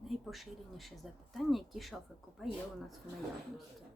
Найпоширеніше запитання, які шафи купе є у нас в наявності.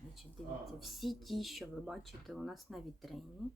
Значить, дивіться, всі ті, що ви бачите у нас на вітрині.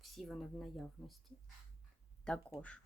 Всі вони в наявності. Також.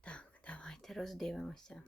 Так, давайте роздивимося.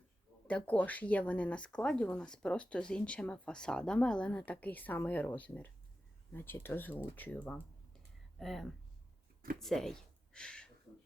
Також є вони на складі у нас просто з іншими фасадами, але не такий самий розмір. Значить, озвучую вам. Е, цей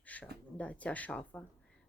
ша, да, ця шафа.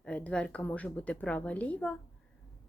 Е, дверка може бути права-ліва,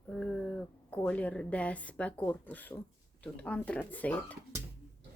е, колір ДСП корпусу. Тут антрацит.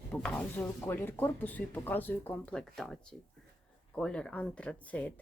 Показую колір корпусу і показую комплектацію. Колір антрацит.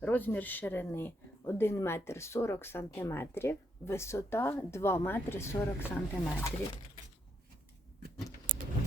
Розмір ширини 1 метр 40 сантиметрів, висота 2 метри 40 сантиметрів.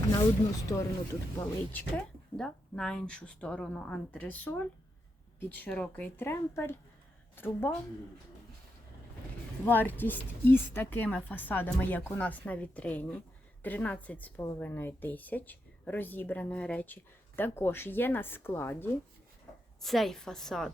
На одну сторону тут палички, да? на іншу сторону антресоль, під широкий тремпель, труба. Вартість із такими фасадами, як у нас на вітрині, 13,5 тисяч розібраної речі. Також є на складі цей фасад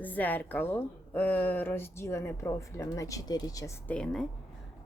зеркало, е, розділене профілем на 4 частини.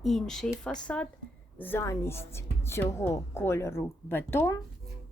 Інший фасад замість цього кольору бетон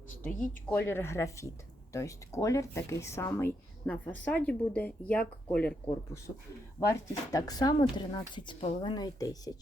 стоїть колір графіт. Тобто колір такий самий на фасаді буде, як колір корпусу. Вартість так само 13,5 тисяч.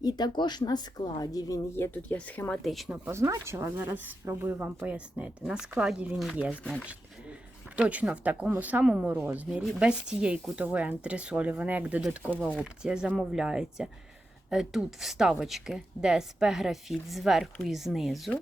І також на складі він є. Тут я схематично позначила, зараз спробую вам пояснити. На складі він є, значить, точно в такому самому розмірі, без цієї кутової антресолі, вона як додаткова опція замовляється. Е, Тут вставочки ДСП графіт зверху і знизу,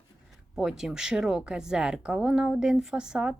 потім широке зеркало на один фасад,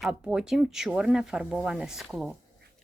а потім чорне фарбоване скло.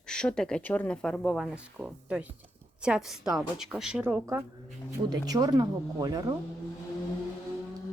Що таке чорне фарбоване скло? Тобто ця вставочка широка буде чорного кольору.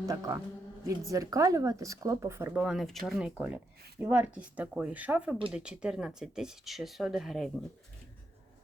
Така. Віддзеркалювати скло пофарбоване в чорний колір. І вартість такої шафи буде 14 600 гривень.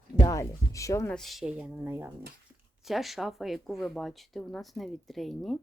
Далі, що в нас ще є на наявності? Ця шафа, яку ви бачите, у нас на вітрині.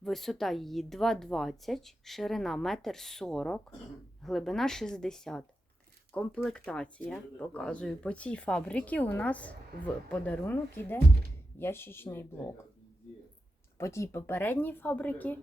Висота її 2,20, ширина 1,40 м, глибина 60 Комплектація, показую, по цій фабриці у нас в подарунок іде ящичний блок. По тій попередній фабриці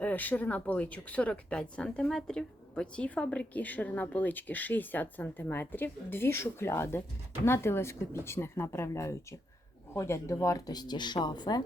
е, ширина поличок 45 см, по цій фабриці ширина полички 60 см, дві шухляди на телескопічних направляючих входять до вартості шафи.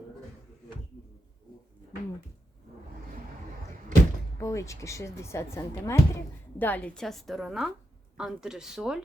Полички 60 см. Далі ця сторона антресоль,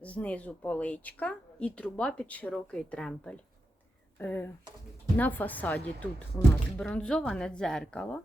знизу поличка і труба під широкий тремпель. Е, на фасаді тут у нас бронзоване дзеркало.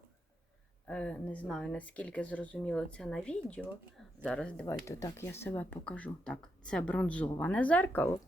Е, не знаю, наскільки зрозуміло це на відео. Зараз давайте так я себе покажу. Так, це бронзоване зеркало.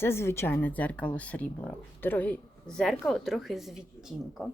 Це звичайне дзеркало срібло. Трохи, зеркало трохи з відтінком.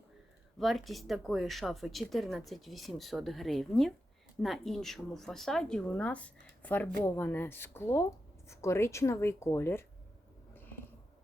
Вартість такої шафи 14 800 гривнів. На іншому фасаді у нас фарбоване скло в коричневий колір.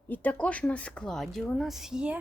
І також на складі у нас є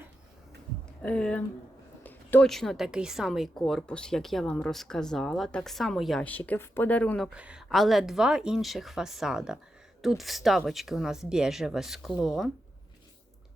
е, точно такий самий корпус, як я вам розказала. Так само ящики в подарунок, але два інших фасада. Тут вставочки у нас біжеве скло,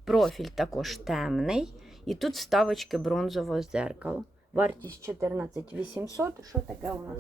профіль також темний, і тут вставочки бронзового зеркала. Вартість 14 800. Що таке у нас?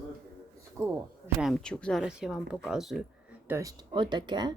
Скло, жемчуг. Зараз я вам показую. Тобто, отаке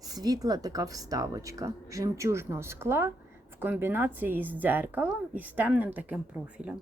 світла така вставочка жемчужного скла в комбінації з дзеркалом і з темним таким профілем.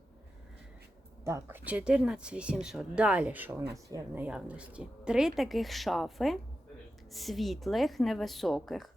Так, 14 800. Далі, що у нас є в наявності? Три таких шафи світлих, невисоких.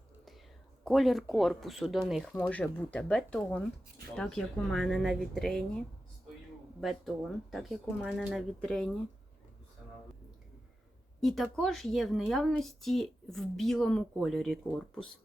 Колір корпусу до них може бути бетон, так як у мене на вітрині. Бетон, так як у мене на вітрині. І також є в наявності в білому кольорі корпус.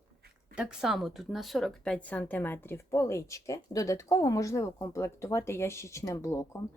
Так само тут на 45 см полички. Додатково можливо комплектувати ящичним блоком.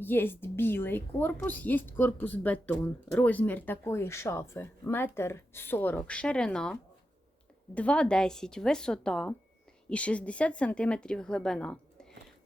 Є білий корпус, є корпус бетон. Розмір такої шафи 1,40 м ширина, 2,10 висота і 60 см глибина.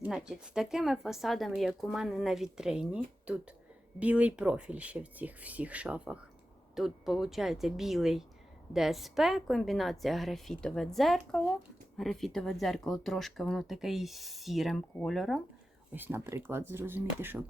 Значить, з такими фасадами, як у мене на вітрині, тут білий профіль ще в цих всіх шафах. Тут, виходить, білий ДСП, комбінація графітове дзеркало. Графітове дзеркало трошки воно таке із сірим кольором. Ось, наприклад, зрозуміти, що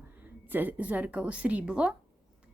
це зеркало срібло,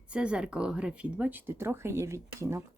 це зеркало графіт. Бачите, трохи є відтінок.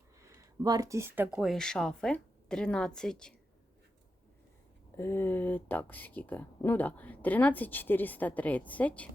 Вартість такої шафи 13. Е, так, скільки? Ну да, 13430.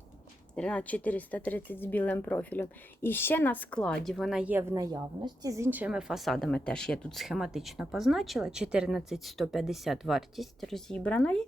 13430 з білим профілем. І ще на складі вона є в наявності з іншими фасадами. Теж я тут схематично позначила. 14150 вартість розібраної.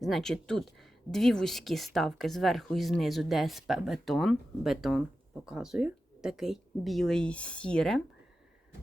Значить, тут дві вузькі ставки зверху і знизу ДСП бетон. Бетон показую. Такий білий з сірим.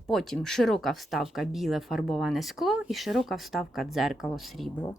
Потім широка вставка біле фарбоване скло і широка вставка дзеркало срібло.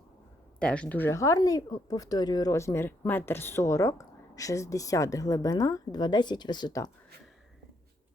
Теж дуже гарний, повторюю, розмір 1,40 м, 60 глибина, 2,10 висота.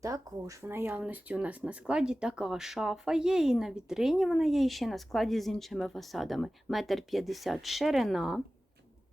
Також в наявності у нас на складі така шафа є, і на вітрині вона є, і ще на складі з іншими фасадами. 1,50 м ширина,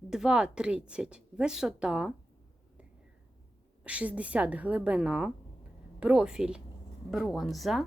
2,30 висота, 60 глибина, профіль бронза.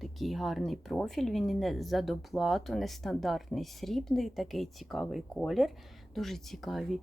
Такий гарний профіль, він не за доплату, нестандартний срібний, такий цікавий колір. Дуже цікаві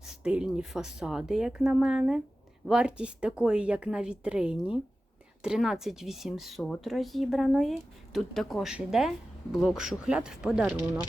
стильні фасади, як на мене. Вартість такої, як на вітрині, 13800 розібраної. Тут також йде блок шухляд в подарунок.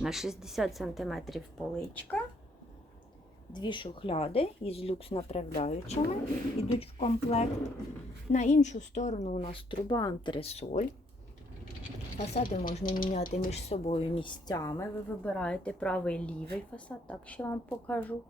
На 60 см поличка. Дві шухляди із люкс направляючими йдуть в комплект. На іншу сторону у нас труба антресоль. Фасади можна міняти між собою місцями. Ви вибираєте правий лівий фасад, так що вам покажу.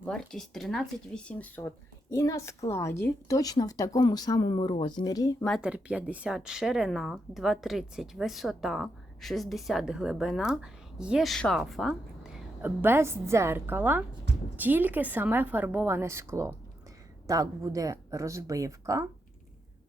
Вартість 13 800. І на складі, точно в такому самому розмірі, 1,50 м ширина, 2,30 висота, 60 глибина, є шафа без дзеркала, тільки саме фарбоване скло. Так буде розбивка,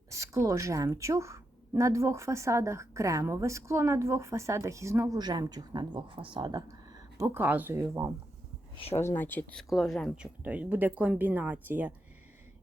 скло жемчуг на двох фасадах, кремове скло на двох фасадах і знову жемчуг на двох фасадах. Показую вам, що значить скло жемчуг. Тобто буде комбінація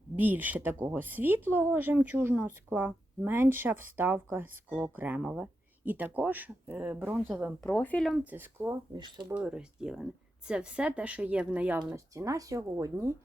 більше такого світлого жемчужного скла, менша вставка скло кремове. І також е, бронзовим профілем це скло між собою розділене. Це все те, що є в наявності на сьогодні.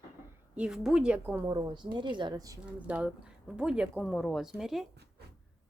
І в будь-якому розмірі, зараз ще вам здалеку, в будь-якому розмірі,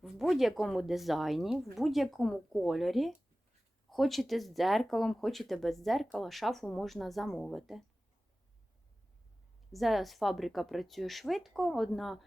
в будь-якому дизайні, в будь-якому кольорі, хочете з дзеркалом, хочете без дзеркала, шафу можна замовити. Зараз фабрика працює швидко, одна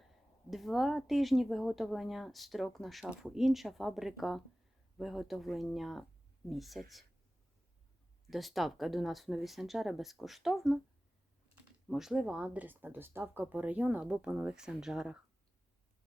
два тижні виготовлення строк на шафу, інша фабрика виготовлення місяць. Доставка до нас в Нові Санжари безкоштовна. Можлива адресна доставка по району або по нових санджарах.